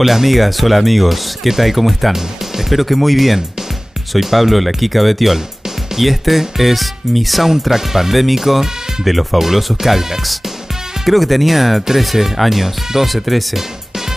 Hola amigas, hola amigos, ¿qué tal? ¿Cómo están? Espero que muy bien. Soy Pablo La Kika Betiol y este es mi soundtrack pandémico de los fabulosos Cadillacs. Creo que tenía 13 años, 12, 13,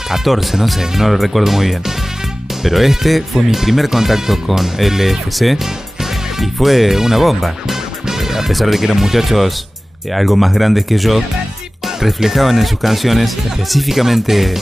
14, no sé, no lo recuerdo muy bien. Pero este fue mi primer contacto con LFC y fue una bomba. Eh, a pesar de que eran muchachos eh, algo más grandes que yo, reflejaban en sus canciones, específicamente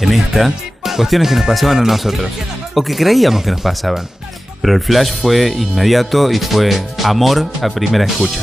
en esta, cuestiones que nos pasaban a nosotros, o que creíamos que nos pasaban. Pero el flash fue inmediato y fue amor a primera escucha.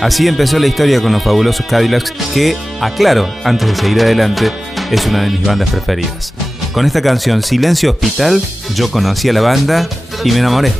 Así empezó la historia con los fabulosos Cadillacs, que, aclaro, antes de seguir adelante, es una de mis bandas preferidas. Con esta canción Silencio Hospital, yo conocí a la banda y me enamoré.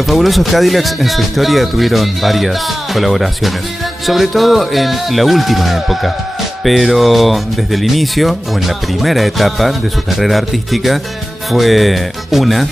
Los fabulosos Cadillacs en su historia tuvieron varias colaboraciones, sobre todo en la última época, pero desde el inicio o en la primera etapa de su carrera artística fue una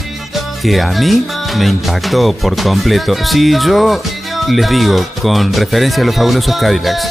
que a mí me impactó por completo. Si yo les digo con referencia a los fabulosos Cadillacs,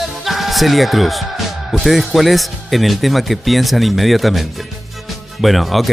Celia Cruz, ¿ustedes cuál es en el tema que piensan inmediatamente? Bueno, ok,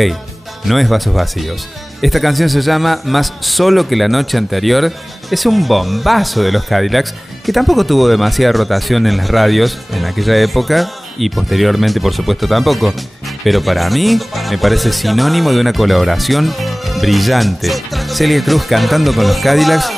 no es vasos vacíos. Esta canción se llama Más solo que la noche anterior. Es un bombazo de los Cadillacs que tampoco tuvo demasiada rotación en las radios en aquella época y posteriormente por supuesto tampoco. Pero para mí me parece sinónimo de una colaboración brillante. Celia Cruz cantando con los Cadillacs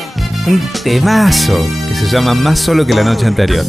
un temazo que se llama Más solo que la noche anterior.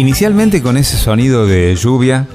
Inicialmente con ese sonido de lluvia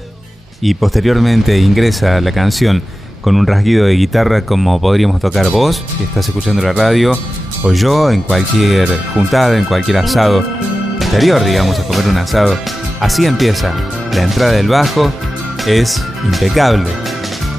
y posteriormente ingresa la canción con un rasguido de guitarra como podríamos tocar vos, si estás escuchando la radio, o yo en cualquier juntada, en cualquier asado posterior, digamos, a comer un asado. Así empieza. La entrada del bajo es impecable.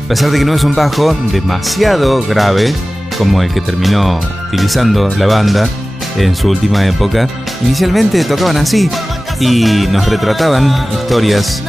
A pesar de que no es un bajo demasiado grave como el que terminó utilizando la banda en su última época, inicialmente tocaban así, y nos retrataban historias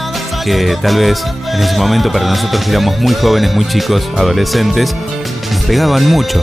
que tal vez en ese momento para nosotros éramos muy jóvenes, muy chicos, adolescentes, nos pegaban mucho.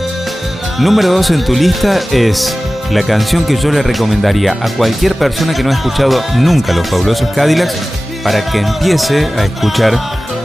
Número 2 en tu lista es la canción que yo le recomendaría a cualquier persona que no ha escuchado nunca los fabulosos Cadillacs para que empiece a escuchar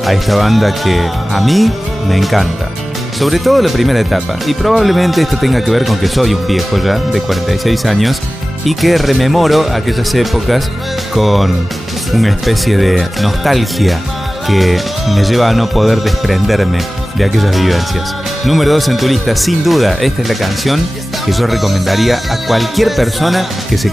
a esta banda que a mí me encanta. Sobre todo la primera etapa, y probablemente esto tenga que ver con que soy un viejo ya, de 46 años, y que rememoro aquellas épocas con una especie de nostalgia que me lleva a no poder desprenderme de aquellas vivencias. Número 2 en tu lista, sin duda, esta es la canción que yo recomendaría a cualquier persona que se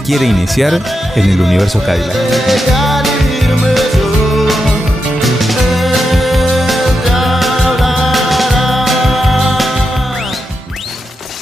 quiere iniciar en el universo Cadillac.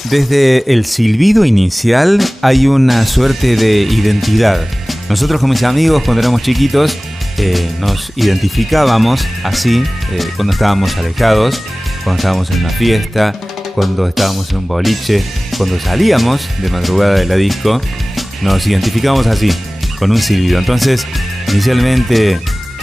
Desde el silbido inicial hay una suerte de identidad. Nosotros con mis amigos cuando éramos chiquitos eh, nos identificábamos así eh, cuando estábamos alejados, cuando estábamos en una fiesta, cuando estábamos en un boliche, cuando salíamos de madrugada de la disco, nos identificábamos así, con un silbido. Entonces, inicialmente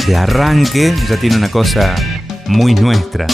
de arranque ya tiene una cosa muy nuestra.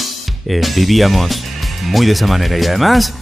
Eh, vivíamos muy de esa manera y además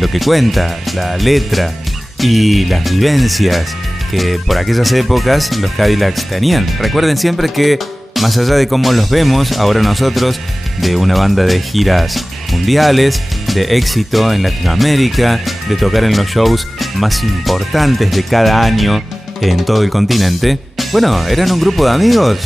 lo que cuenta, la letra y las vivencias que por aquellas épocas los Cadillacs tenían. Recuerden siempre que más allá de cómo los vemos ahora nosotros, de una banda de giras mundiales, de éxito en Latinoamérica, de tocar en los shows más importantes de cada año en todo el continente, bueno, eran un grupo de amigos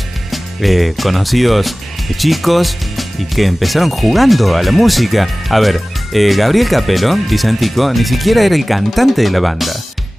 eh, conocidos de chicos y que empezaron jugando a la música. A ver, eh, Gabriel Capello, Vicentico, ni siquiera era el cantante de la banda.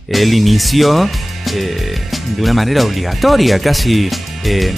Él inició eh, de una manera obligatoria, casi, eh,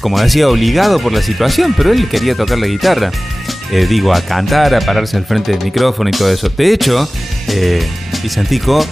como decía, obligado por la situación, pero él quería tocar la guitarra. digo, a cantar, a pararse al frente del micrófono y todo eso. De hecho, Vicentico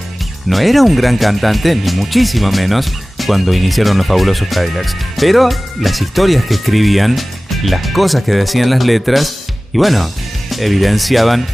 no era un gran cantante, ni muchísimo menos, cuando iniciaron los fabulosos Cadillacs. Pero las historias que escribían, las cosas que decían las letras, y bueno, evidenciaban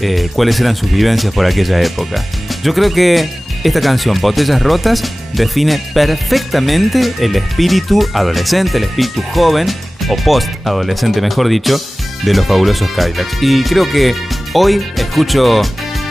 eh, cuáles eran sus vivencias por aquella época. Yo creo que esta canción, Botellas Rotas, define perfectamente el espíritu adolescente, el espíritu joven, o post-adolescente mejor dicho, de los fabulosos Cadillacs. Y creo que hoy escucho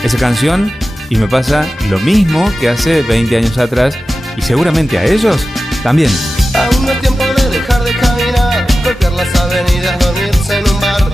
esa canción y me pasa lo mismo que hace 20 años atrás y seguramente a ellos también. Aún no tiempo de dejar de caminar, golpear las avenidas, dormirse en un bar.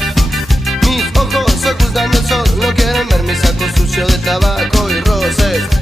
Mis ojos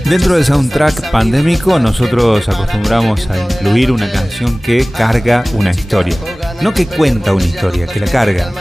Dentro del soundtrack pandémico nosotros acostumbramos a incluir una canción que carga una historia. No que cuenta una historia, que la carga.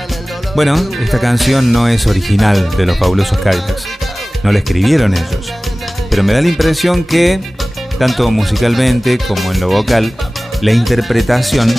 Bueno, esta canción no es original de los fabulosos Cadillacs. No la escribieron ellos. Pero me da la impresión que, tanto musicalmente como en lo vocal, la interpretación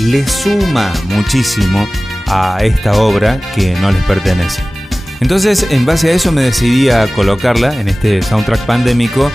le suma muchísimo a esta obra que no les pertenece. Entonces, en base a eso me decidí a colocarla en este soundtrack pandémico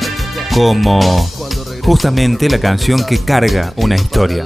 como justamente la canción que carga una historia.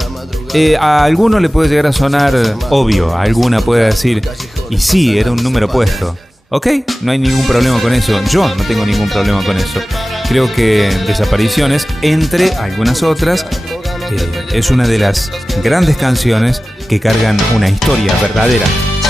Eh, a alguno le puede llegar a sonar obvio, a alguna puede decir, y sí, era un número puesto. Ok, no hay ningún problema con eso. Yo no tengo ningún problema con eso. Creo que Desapariciones, entre algunas otras, eh, es una de las grandes canciones que cargan una historia verdadera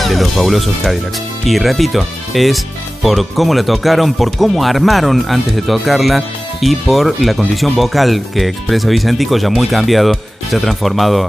de los fabulosos Cadillacs. Y repito, es por cómo la tocaron, por cómo armaron antes de tocarla y por la condición vocal que expresa Vicentico, ya muy cambiado, ya transformado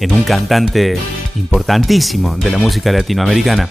en un cantante importantísimo de la música latinoamericana.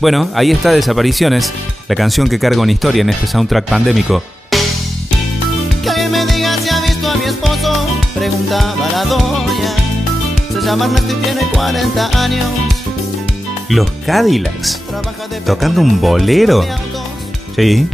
Bueno, ahí está Desapariciones, la canción que carga una historia en este soundtrack pandémico. Me si ha visto a mi esposo, preguntaba la doña. Se llama y tiene 40 años. Los Cadillacs, tocando un bolero. Sí,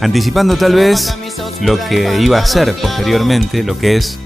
anticipando tal vez lo que iba a ser posteriormente, lo que es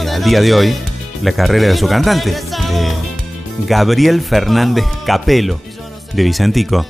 eh, al día de hoy la carrera de su cantante, Gabriel Fernández Capelo, de Vicentico.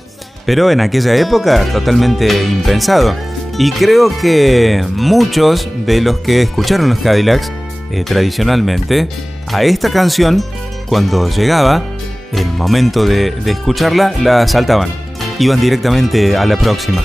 Pero en aquella época totalmente impensado. Y creo que muchos de los que escucharon los Cadillacs eh, tradicionalmente, a esta canción, cuando llegaba el momento de, escucharla, la saltaban. Iban directamente a la próxima.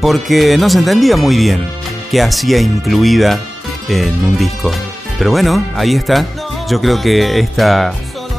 Porque no se entendía muy bien qué hacía incluida en un disco. Pero bueno, ahí está. Yo creo que esta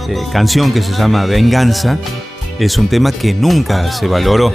eh, canción que se llama Venganza es un tema que nunca se valoró.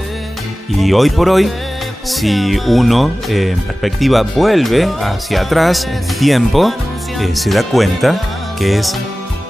Y hoy por hoy, si uno eh, en perspectiva vuelve hacia atrás en el tiempo, eh, se da cuenta que es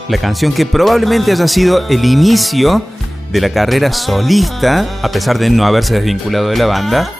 la canción que probablemente haya sido el inicio de la carrera solista, a pesar de no haberse desvinculado de la banda,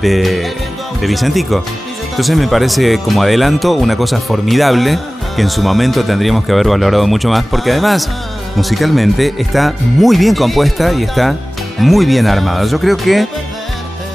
de, Vicentico. Entonces me parece como adelanto una cosa formidable que en su momento tendríamos que haber valorado mucho más, porque además musicalmente está muy bien compuesta y está muy bien armada. Yo creo que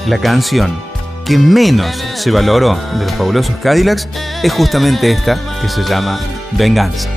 la canción que menos se valoró de los fabulosos Cadillacs es justamente esta que se llama venganza.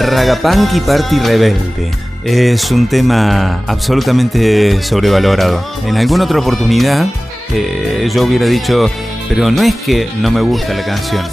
Ragapanky Party Rebelde es un tema absolutamente sobrevalorado. En alguna otra oportunidad eh, yo hubiera dicho, pero no es que no me gusta la canción,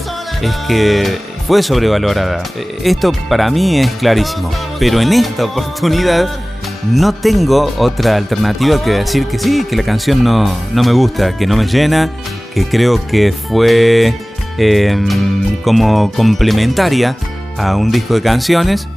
es que fue sobrevalorada. Eh, Esto para mí es clarísimo, pero en esta oportunidad no tengo otra alternativa que decir que sí, que la canción no, no me gusta, que no me llena, que creo que fue em, como complementaria a un disco de canciones.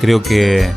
Creo que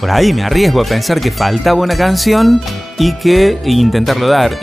por ahí me arriesgo a pensar que faltaba una canción y que intentarlo dar.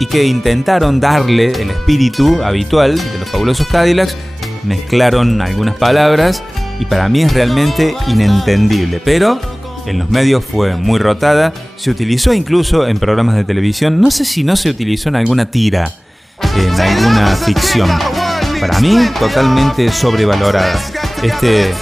Y que intentaron darle el espíritu habitual de los fabulosos Cadillacs, mezclaron algunas palabras y para mí es realmente inentendible. Pero en los medios fue muy rotada, se utilizó incluso en programas de televisión, no sé si no se utilizó en alguna tira, en alguna ficción. Para mí, totalmente sobrevalorada. Este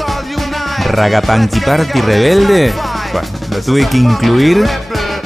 Ragapanky Party Rebelde, bueno, lo tuve que incluir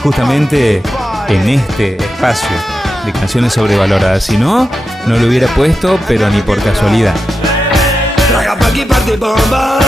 justamente en este espacio de canciones sobrevaloradas. Si no, no lo hubiera puesto, pero ni por casualidad. Ragapaki parte bam bam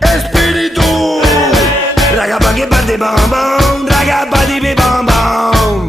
Espíritu. Ragapaki parte bam bam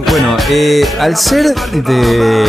Bueno, eh, al ser de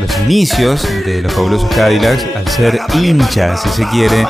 los inicios de los fabulosos Cadillacs, al ser hinchas, si se quiere,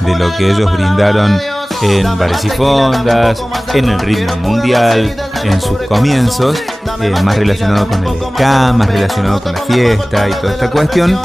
de lo que ellos brindaron en bares y fondas, en el ritmo mundial, en sus comienzos, eh, más relacionado con el ska, más relacionado con la fiesta y toda esta cuestión.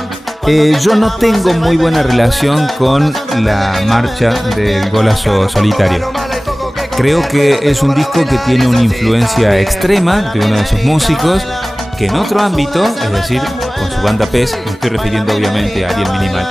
Eh, yo no tengo muy buena relación con la marcha del golazo solitario. Creo que es un disco que tiene una influencia extrema de uno de esos músicos que en otro ámbito, es decir, con su banda PES, me estoy refiriendo obviamente a Ariel Minimal,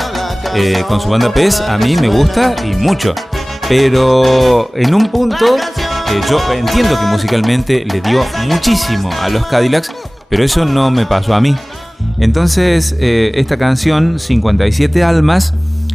eh, con su banda PES a mí me gusta y mucho. Pero en un punto, eh, yo entiendo que musicalmente le dio muchísimo a los Cadillacs, pero eso no me pasó a mí. Entonces, eh, esta canción, 57 Almas,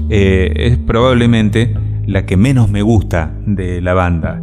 es probablemente la que menos me gusta de la banda.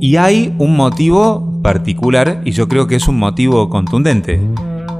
Y hay un motivo particular y yo creo que es un motivo contundente.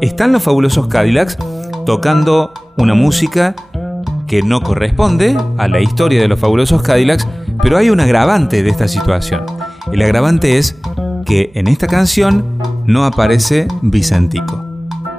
Están los fabulosos Cadillacs tocando una música que no corresponde a la historia de los fabulosos Cadillacs, pero hay un agravante de esta situación. El agravante es que en esta canción no aparece Vicentico.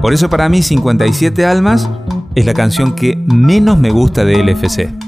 Por eso para mí 57 Almas es la canción que menos me gusta de LFC.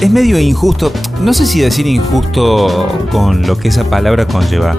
Es medio injusto, no sé si decir injusto con lo que esa palabra conlleva,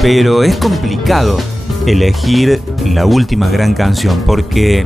pero es complicado elegir la última gran canción porque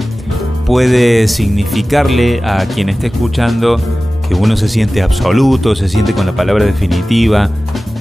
puede significarle a quien esté escuchando que uno se siente absoluto, se siente con la palabra definitiva,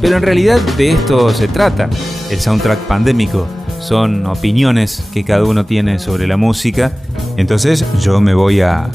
pero en realidad de esto se trata, el soundtrack pandémico. Son opiniones que cada uno tiene sobre la música, entonces yo me voy a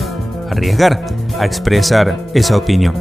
arriesgar a expresar esa opinión.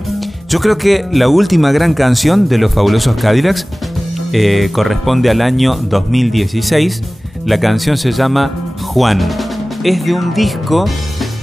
Yo creo que la última gran canción de los fabulosos Cadillacs eh, corresponde al año 2016. La canción se llama Juan. Es de un disco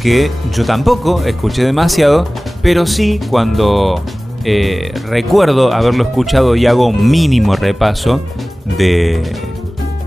que yo tampoco escuché demasiado, pero sí cuando eh, recuerdo haberlo escuchado y hago un mínimo repaso de,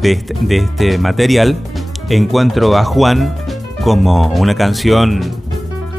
este, de este material, encuentro a Juan como una canción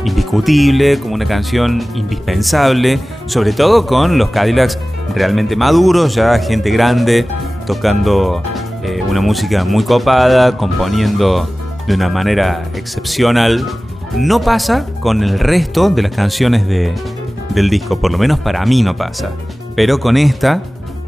indiscutible, como una canción indispensable, sobre todo con los Cadillacs realmente maduros, ya gente grande, tocando eh, una música muy copada, componiendo de una manera excepcional. No pasa con el resto de las canciones del disco, por lo menos para mí no pasa. Pero con esta,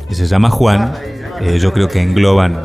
que se llama Juan, eh, yo creo que engloban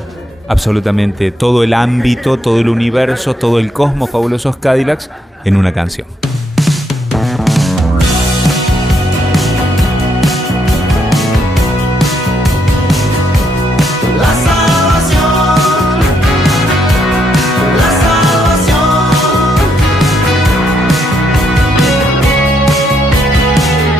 absolutamente todo el ámbito, todo el universo, todo el cosmos fabulosos Cadillacs en una canción.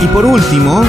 Y por último,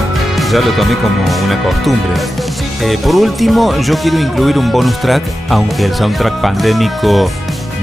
ya lo tomé como una costumbre. Eh, por último, yo quiero incluir un bonus track, aunque el soundtrack pandémico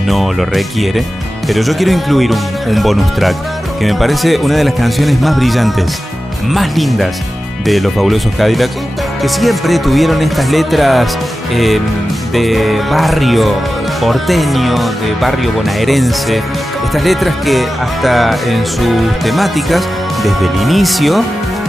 no lo requiere, pero yo quiero incluir un, bonus track que me parece una de las canciones más brillantes, más lindas de los fabulosos Cadillacs, que siempre tuvieron estas letras em, de barrio porteño, de barrio bonaerense, estas letras que hasta en sus temáticas desde el inicio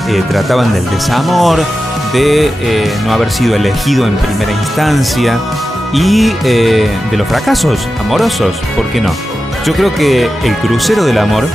eh, trataban del desamor, de eh, no haber sido elegido en primera instancia y eh, de los fracasos amorosos, ¿por qué no? Yo creo que El Crucero del Amor,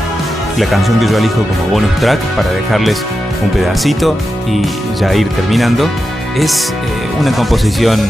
la canción que yo elijo como bonus track para dejarles un pedacito y ya ir terminando, es una composición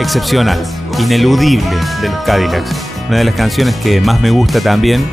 excepcional, ineludible de los Cadillacs. Una de las canciones que más me gusta también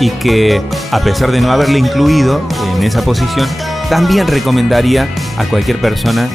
y que a pesar de no haberle incluido en esa posición, también recomendaría a cualquier persona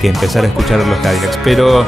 que empezara a escuchar los Cadillacs. Pero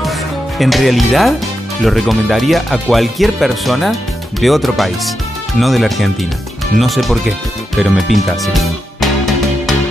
en realidad lo recomendaría a cualquier persona de otro país, no de la Argentina. No sé por qué, pero me pinta así.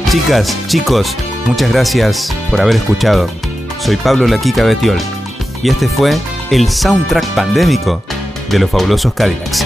Chicas, chicos, muchas gracias por haber escuchado. Soy Pablo Laquica Betiol y este fue el soundtrack pandémico de los fabulosos Cadillacs.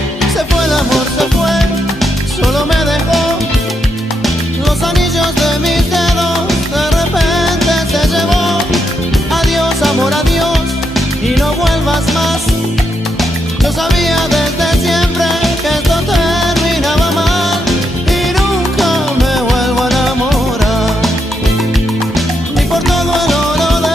sabía de